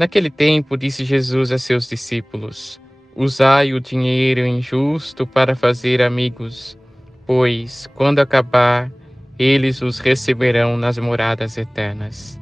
Naquele tempo, disse Jesus a seus discípulos: Usai o dinheiro injusto para fazer amigos, pois, quando acabar, eles os receberão nas moradas eternas.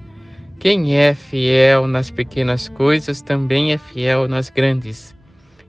Quem é fiel nas pequenas coisas também é fiel nas grandes.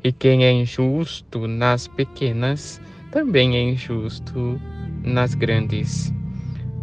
E quem é injusto nas pequenas também é injusto nas grandes.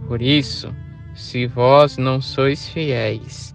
Por isso, se vós não sois fiéis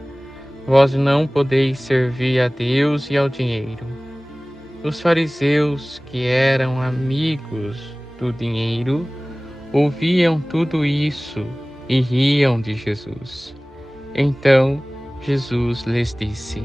Vós não podeis servir a Deus e ao dinheiro. Os fariseus, que eram amigos do dinheiro, ouviam tudo isso e riam de Jesus. Então Jesus lhes disse: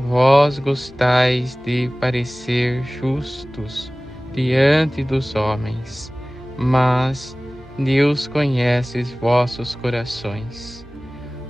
Vós gostais de parecer justos diante dos homens, mas Deus conhece os vossos corações.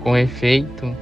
Com efeito,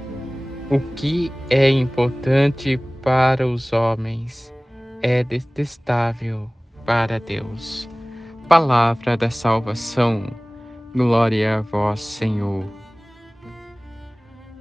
o que é importante para os homens é detestável para Deus. Palavra da salvação. Glória a vós, Senhor.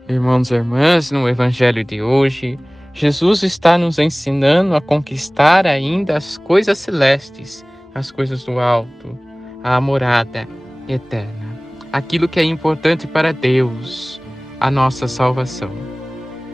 Irmãos e irmãs, no Evangelho de hoje, Jesus está nos ensinando a conquistar ainda as coisas celestes, as coisas do alto, a morada eterna, aquilo que é importante para Deus, a nossa salvação.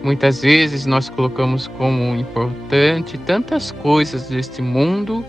Muitas vezes nós colocamos como importante tantas coisas deste mundo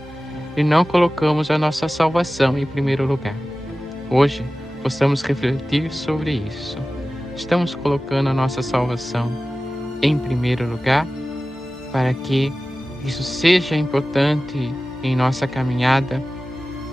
e não colocamos a nossa salvação em primeiro lugar. Hoje, possamos refletir sobre isso. Estamos colocando a nossa salvação em primeiro lugar para que isso seja importante em nossa caminhada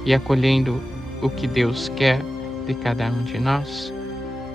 e acolhendo o que Deus quer de cada um de nós,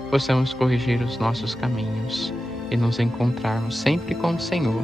possamos corrigir os nossos caminhos e nos encontrarmos sempre com o Senhor,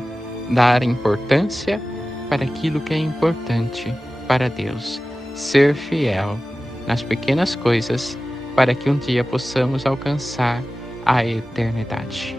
dar importância para aquilo que é importante para Deus, ser fiel nas pequenas coisas para que um dia possamos alcançar a eternidade.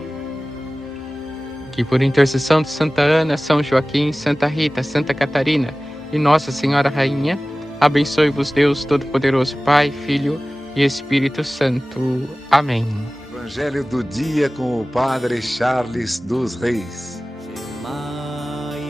Que por intercessão de Santa Ana, São Joaquim, Santa Rita, Santa Catarina e Nossa Senhora Rainha, abençoe-vos Deus Todo-Poderoso, Pai, Filho e e Espírito Santo. Amém. Evangelho do dia com o Padre Charles dos Reis.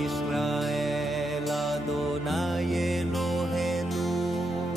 Israel Adonai Eloheinu.